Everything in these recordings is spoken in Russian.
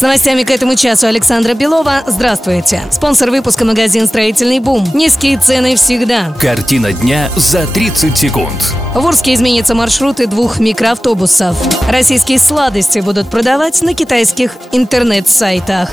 С новостями к этому часу Александра Белова. Здравствуйте. Спонсор выпуска магазин «Строительный бум». Низкие цены всегда. Картина дня за 30 секунд. В Орске изменятся маршруты двух микроавтобусов. Российские сладости будут продавать на китайских интернет-сайтах.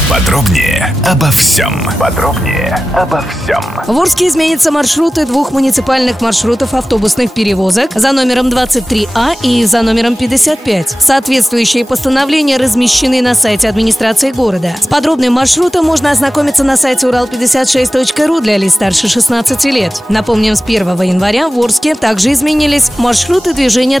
Подробнее обо всем. Подробнее обо всем. В Орске изменятся маршруты двух муниципальных маршрутов автобусных перевозок за номером 23А и за номером 55. Соответствующие постановления размещены на сайте администрации города. С подробным маршрутом можно ознакомиться на сайте урал56.ру для лиц старше 16 лет. Напомним, с 1 января в Орске также изменились маршруты движения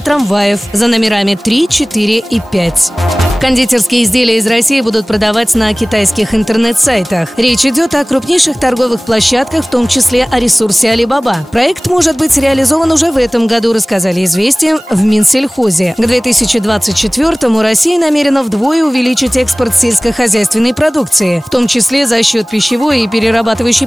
трамваев за номерами 3, 4 и 5. Кондитерские изделия из России будут продавать на китайских интернет-сайтах. Речь идет о крупнейших торговых площадках, в том числе о ресурсе Alibaba. Проект может быть реализован уже в этом году, рассказали известиям в Минсельхозе. К 2024-му Россия намерена вдвое увеличить экспорт сельскохозяйственной продукции, в том числе за счет пищевой и перерабатывающей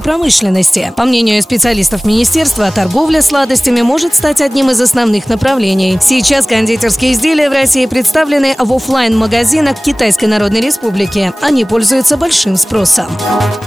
промышленности. По мнению специалистов министерства, торговля сладостями может стать одним из основных направлений. Сейчас кондитерские изделия в России представлены в офлайн магазинах Китайской Народной Республики. Они пользуются большим спросом.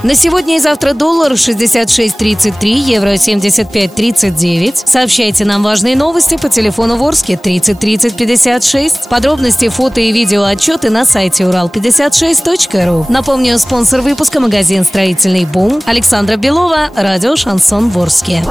На сегодня и завтра доллар 66.33, евро 75.39. Сообщайте нам важные новости по телефону Ворске 30 30 56. Подробности, фото и видео отчеты на сайте урал56.ру. Напомню, спонсор выпуска магазин «Строительный бум» Александра Белова, радио «Шансон Ворске».